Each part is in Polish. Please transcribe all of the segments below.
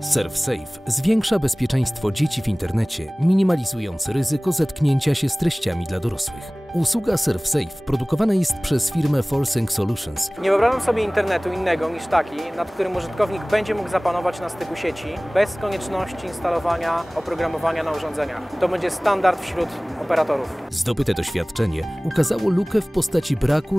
SurfSafe zwiększa bezpieczeństwo dzieci w internecie, minimalizując ryzyko zetknięcia się z treściami dla dorosłych. Usługa SurfSafe produkowana jest przez firmę Forsync Solutions. Nie wyobrażam sobie internetu innego niż taki, nad którym użytkownik będzie mógł zapanować na styku sieci bez konieczności instalowania oprogramowania na urządzeniach. To będzie standard wśród operatorów. Zdobyte doświadczenie ukazało lukę w postaci braku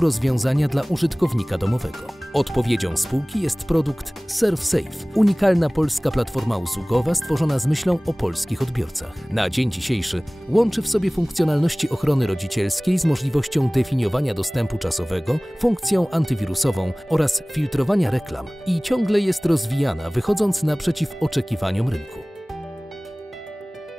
rozwiązania dla użytkownika domowego. Odpowiedzią spółki jest produkt SurfSafe, unikalna polska platforma usługowa stworzona z myślą o polskich odbiorcach. Na dzień dzisiejszy łączy w sobie funkcjonalności ochrony rodzicielskiej z możliwością definiowania dostępu czasowego, funkcją antywirusową oraz filtrowania reklam i ciągle jest rozwijana, wychodząc naprzeciw oczekiwaniom rynku.